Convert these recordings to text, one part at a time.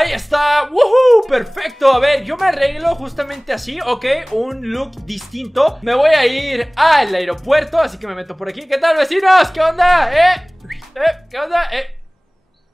Ahí está, ¡Woohoo! Perfecto, a ver, yo me arreglo justamente así, ok Un look distinto Me voy a ir al aeropuerto, así que me meto por aquí ¿Qué tal, vecinos? ¿Qué onda? ¿Eh? ¿Eh? ¿Qué onda? ¿Eh?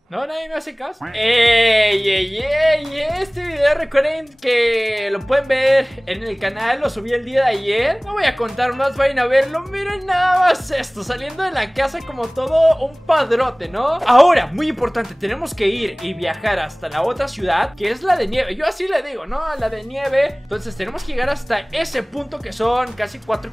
No, nadie me hace caso. ¡Ey, ey, ey! Este video recuerden que lo pueden ver en el canal, lo subí el día de ayer. No voy a contar más, vayan a verlo. Miren nada más esto, saliendo de la casa como todo un padrote, ¿no? Ahora, muy importante, tenemos que ir y viajar hasta la otra ciudad, que es la de nieve. Yo así le digo, ¿no? La de nieve. Entonces tenemos que llegar hasta ese punto que son casi 4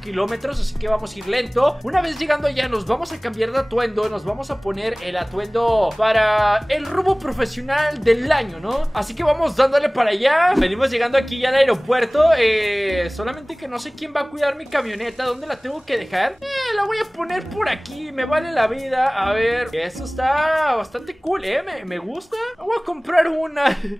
kilómetros, así que vamos a ir lento. Una vez llegando allá, nos vamos a cambiar de atuendo, nos vamos a poner el atuendo para el robo profesional del año, ¿no? Así que vamos dándole para allá. Venimos llegando aquí ya al aeropuerto. Eh, Solamente que no sé quién va a cuidar mi camioneta. ¿Dónde la tengo que dejar? Eh, la voy a poner por aquí. Me vale la vida. A ver, eso está bastante cool, ¿eh? Me, me gusta. Voy a comprar una.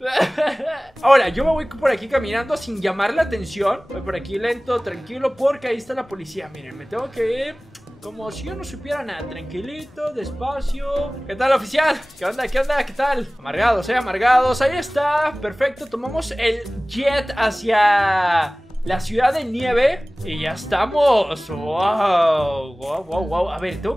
Ahora, yo me voy por aquí caminando sin llamar la atención. Voy por aquí lento, tranquilo Porque ahí está la policía. Miren, me tengo que ir como si yo no supiera nada, tranquilito, despacio ¿Qué tal oficial? ¿Qué onda? ¿Qué onda? ¿Qué tal? Amargados, eh, amargados Ahí está, perfecto, tomamos el jet hacia la ciudad de nieve y ya estamos. ¡Wow! ¡Wow, wow, wow! A ver, tengo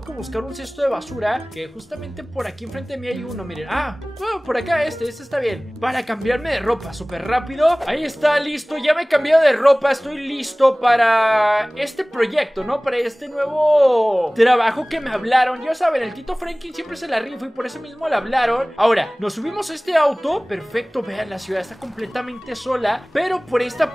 que buscar un cesto de basura que justamente por aquí enfrente de mí hay uno. Miren, ah, por acá este, este está bien. Para cambiarme de ropa súper rápido. Ahí está, listo. Ya me he cambiado de ropa. Estoy listo para este proyecto, ¿no? Para este nuevo trabajo que me hablaron. Ya saben, el Tito Franklin siempre se la rifa y por eso mismo le hablaron. Ahora, nos subimos a este auto. Perfecto, vean, la ciudad está completamente sola. Pero por esta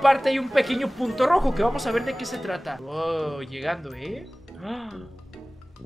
parte hay un pequeño punto rojo que vamos a ver de qué se trata. Wow, llegando, ¿eh?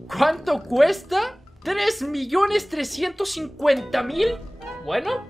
¿Cuánto cuesta? ¿3.350.000? Bueno,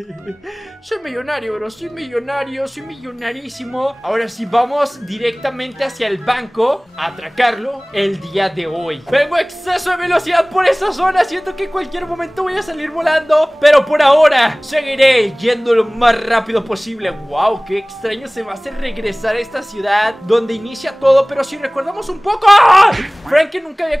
soy millonario, bro. Soy millonario, soy millonarísimo. Ahora sí, vamos directamente hacia el banco a atracarlo el día de hoy. Vengo exceso de velocidad por esa zona. Siento que en cualquier momento voy a salir volando. Pero por ahora, seguiré yendo lo más rápido posible. Wow, qué extraño se va a hacer regresar a esta ciudad donde inicia todo. Pero si recordamos un poco, ¡ah! Frank nunca había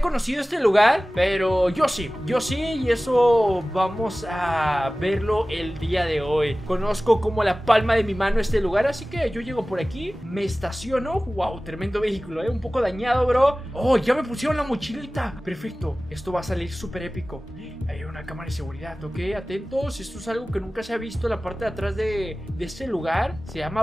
conocido este lugar. Pero yo sí, yo sí. Y eso vamos a verlo el día de hoy. Conozco como la palma de mi mano este lugar, así que yo llego por aquí, me estaciono. Wow, tremendo vehículo, ¿eh? Un poco dañado, bro. Oh, ya me pusieron la mochilita. Perfecto, esto va a salir súper épico. Hay una cámara de seguridad, ¿ok? Atentos, esto es algo que nunca se ha visto la parte de atrás de, de este lugar. Se llama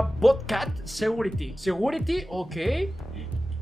Botcat Security. Security, ok.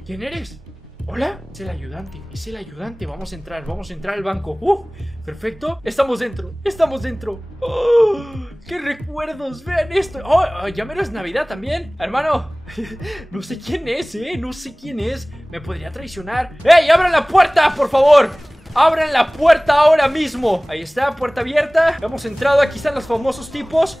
¿Quién eres? ¿Hola? Es el ayudante, es el ayudante Vamos a entrar, vamos a entrar al banco ¡Uh! Perfecto, estamos dentro, estamos dentro ¡Oh! ¡Qué recuerdos! Vean esto ¡Oh! Ya menos Navidad también Hermano, no sé quién es, eh No sé quién es, me podría traicionar ¡Ey, abran la puerta, por favor! Abran la puerta ahora mismo. Ahí está, puerta abierta. Hemos entrado, aquí están los famosos tipos.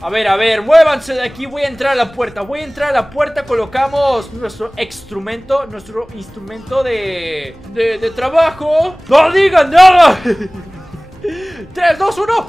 A ver, a ver, muévanse de aquí. Voy a entrar a la puerta, voy a entrar a la puerta. Colocamos nuestro instrumento Nuestro instrumento de, de, trabajo. ¡No digan nada! 3, 2, 1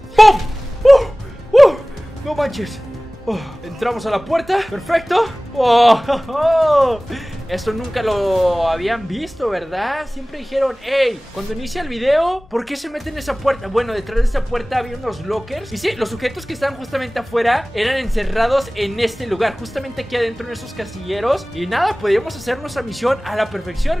¡Pum! ¡Uh! ¡Uh! No manches. Oh, Entramos a la puerta, perfecto. Oh, Esto nunca lo habían visto, ¿verdad? Siempre dijeron, hey, cuando inicia el video, ¿por qué se meten en esa puerta? Bueno, detrás de esa puerta había unos lockers Y sí, los sujetos que estaban justamente afuera Eran encerrados en este lugar Justamente aquí adentro en esos castilleros Y nada, podríamos hacer nuestra misión a la perfección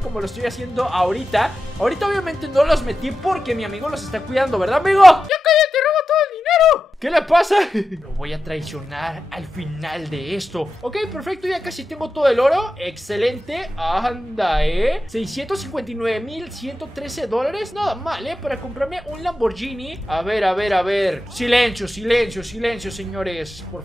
Como lo estoy haciendo ahorita Ahorita obviamente no los metí porque mi amigo los está cuidando, ¿verdad, amigo? ¡Ya cállate, roba todo el dinero! ¿Qué le pasa? Lo voy a traicionar al final de esto Ok, perfecto, ya casi tengo todo el oro Excelente, anda, eh 659.113 dólares Nada mal, eh, para comprarme un Lamborghini A ver, a ver, a ver Silencio, silencio, silencio, señores Por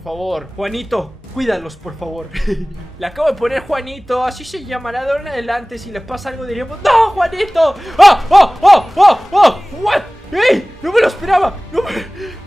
favor, Juanito, cuídalos, por favor Le acabo de poner Juanito Así se llamará de ahora en adelante Si le pasa algo diríamos ¡No, Juanito! ¡Oh, oh, oh, oh, oh! ¿What? ¡Ey! ¡No me lo esperaba! ¡No me...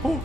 Uh.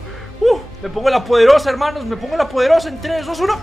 Me pongo la poderosa, hermanos Me pongo la poderosa en 3, 2, 1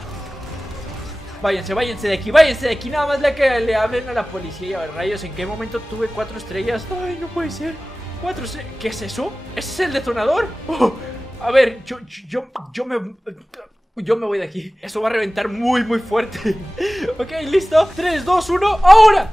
Váyanse, váyanse de aquí, váyanse de aquí Nada más que le hablen a la policía Rayos, ¿en qué momento tuve cuatro estrellas? Ay, no puede ser Cuatro ¿Qué es eso? ¿Ese es el detonador? Oh, a ver, yo, yo, yo me... Yo me voy de aquí Eso va a reventar muy, muy fuerte Ok, listo 3, 2, 1, ¡ahora!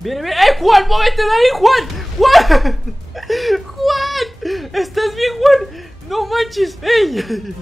Viene, viene ¡Eh, Juan! ¡Móvete de ahí, Juan! ¡Juan! ¡Juan! ¿Estás bien, Juan? ¡Ey!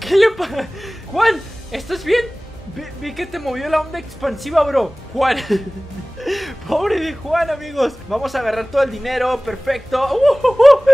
¿Qué le pasa? Juan, ¿estás bien? Vi, que te movió la onda expansiva, bro. Juan. Pobre de Juan, amigos. Vamos a agarrar todo el dinero, perfecto. Uh, uh, uh.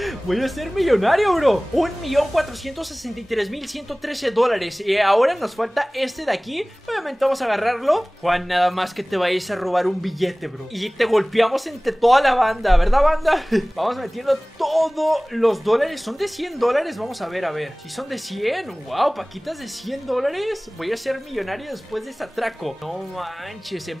Voy a ser millonario, bro. 1.463.113 dólares. Y ahora nos falta este de aquí. Obviamente vamos a agarrarlo. Juan, nada más que te vayas a robar un billete, bro. Y te golpeamos entre toda la banda, ¿verdad, banda? Vamos metiendo todos los dólares. ¿Son de 100 dólares? Vamos a ver, a ver. Si son de 100, wow, paquitas de 100 dólares. Voy a ser millonario después de este atraco. No manches, en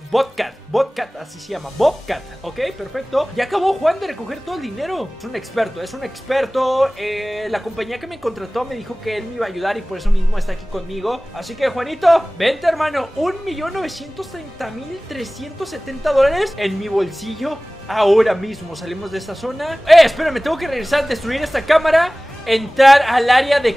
Botcat. Botcat, así se llama. Bobcat. Ok, perfecto. Ya acabó Juan de recoger todo el dinero. Es un experto, es un experto. Eh, la compañía que me contrató me dijo que él me iba a ayudar y por eso mismo está aquí conmigo. Así que, Juanito, vente, hermano. 1.930.370 dólares en mi bolsillo. Ahora mismo salimos de esta zona. Eh, espera, me tengo que regresar, destruir esta cámara. Entrar al área de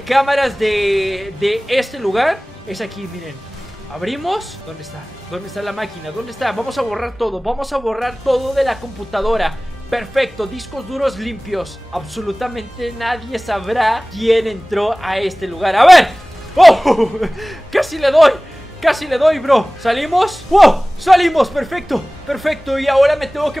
cámaras de, de este lugar. Es aquí, miren. Abrimos. ¿Dónde está? ¿Dónde está la máquina? ¿Dónde está? Vamos a borrar todo. Vamos a borrar todo de la computadora. Perfecto, discos duros limpios. Absolutamente nadie sabrá quién entró a este lugar. A ver. ¡Oh! Casi le doy. Casi le doy, bro. ¿Salimos? ¡Wow! ¡Salimos! Perfecto, perfecto. Y ahora me tengo que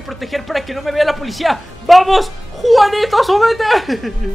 proteger para que no me vea la policía. ¡Vamos! ¡Juanito, súbete!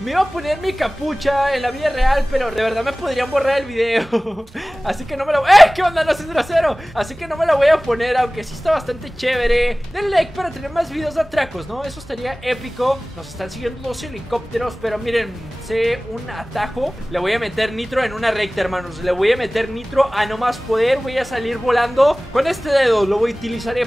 Me iba a poner mi capucha en la vida real, pero de verdad me podrían borrar el video. Así que no me la voy... ¡Eh! ¿Qué onda? No. Así que no me la voy a poner, aunque sí está bastante chévere. Denle like para tener más videos de atracos, ¿no? Eso estaría épico. Nos están siguiendo dos helicópteros, pero miren, sé un atajo. Le voy a meter nitro en una recta, hermanos. Le voy a meter nitro a no más poder. Voy a salir volando con este dedo. Lo utilizaré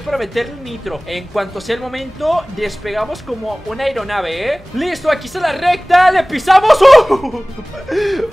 para meter nitro. En cuanto sea el momento, despegamos como una aeronave, ¿eh? Listo, aquí está la recta, le pisamos ¡Uh!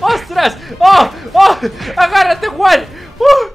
¡Ostras! ¡Oh! ¡Oh! ¡Agárrate, Juan! ¡Uh!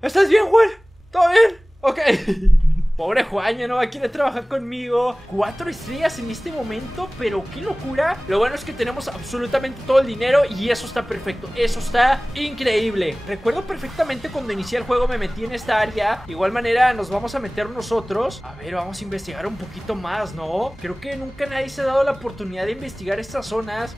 ¿Estás bien, Juan? ¿Todo bien? Ok Pobre Juan, ya no va a querer trabajar conmigo. Cuatro estrellas en este momento Pero qué locura. Lo bueno es que tenemos absolutamente todo el dinero Y eso está perfecto, eso está increíble. Recuerdo perfectamente cuando inicié el juego Me metí en esta área. De igual manera nos vamos a meter nosotros. A ver, vamos a investigar un poquito más, ¿no? Creo que nunca nadie se ha dado la oportunidad de investigar estas zonas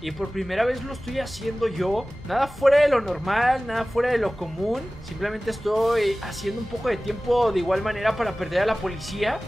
Y por primera vez lo estoy haciendo yo. Nada fuera de lo normal, nada fuera de lo común. Simplemente estoy haciendo un poco de tiempo de igual manera para perder a la policía.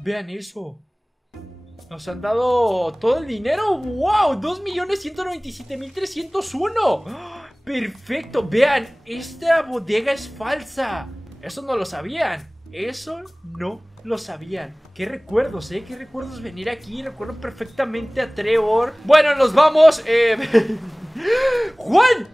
Vean eso. Nos han dado todo el dinero. ¡Wow! 2.197.301. Perfecto. Vean, esta bodega es falsa. Eso no lo sabían. Eso no lo sabían. Qué recuerdos, ¿eh? Qué recuerdos venir aquí. Recuerdo perfectamente a Trevor. Bueno, nos vamos. Eh... ¡Juan!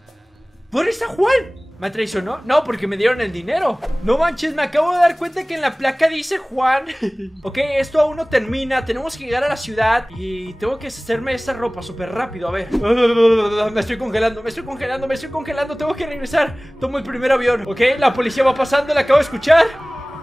¿Dónde está Juan? ¿Me traicionó? No, porque me dieron el dinero. No manches, me acabo de dar cuenta que en la placa dice Juan. Ok, esto aún no termina. Tenemos que llegar a la ciudad Y tengo que hacerme esa ropa súper rápido, a ver. Me estoy congelando, me estoy congelando, me estoy congelando. Tengo que regresar. Tomo el primer avión Ok, la policía va pasando, la acabo de escuchar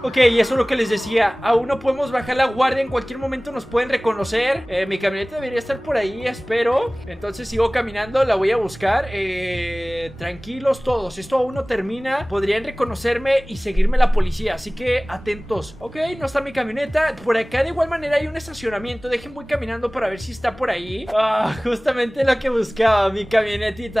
Ok, y eso es lo que les decía. Aún no podemos bajar la guardia En cualquier momento nos pueden reconocer. Eh, Mi camioneta debería estar por ahí, espero. Entonces sigo caminando, la voy a buscar. Eh, Tranquilos todos Esto aún no termina. Podrían reconocerme y seguirme la policía Así que atentos. Ok, no está mi camioneta. Por acá de igual manera hay un estacionamiento. Dejen voy caminando para ver si está por ahí. Ah, justamente lo que buscaba Mi camionetita,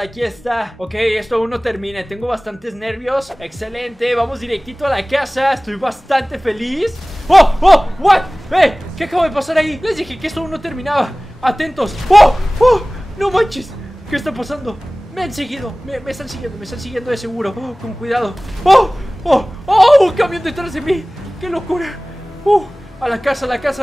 aquí está. Ok, esto aún no termina Tengo bastantes nervios. Excelente, vamos directito a la casa. Estoy bastante bastante feliz ¡Oh! ¡Oh! ¿What? ¡Eh! ¿Qué acaba de pasar ahí? Les dije que esto aún no terminaba ¡Atentos! ¡Oh! ¡Oh! ¡No manches! ¿Qué está pasando? Me han seguido me, están siguiendo, me están siguiendo de seguro oh, Con cuidado ¡Oh! ¡Oh! ¡Oh! ¡Un camión detrás de mí! ¡Qué locura! ¡Uh! A la casa, a la casa,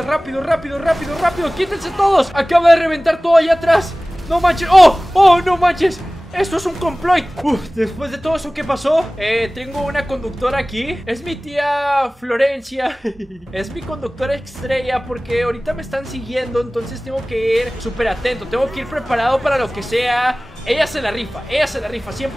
rápido, rápido, rápido, rápido ¡Quítense todos! Acaba de reventar todo allá atrás ¡No manches! ¡Oh! ¡Oh! ¡No manches! ¡Esto es un complot! Uf, después de todo eso que pasó eh, Tengo una conductora aquí. Es mi tía Florencia. Es mi conductora estrella Porque ahorita me están siguiendo Entonces tengo que ir súper atento. Tengo que ir preparado para lo que sea. Ella se la rifa, ella se la rifa, 100%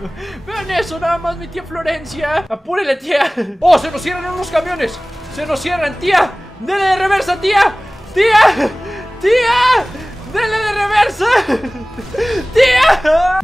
Vean eso, nada más mi tía Florencia. Apúrele, tía. Oh, se nos cierran unos camiones. Se nos cierran, tía. Dele de reversa, tía. Tía Tía ¡Dale de reversa! ¡Tía!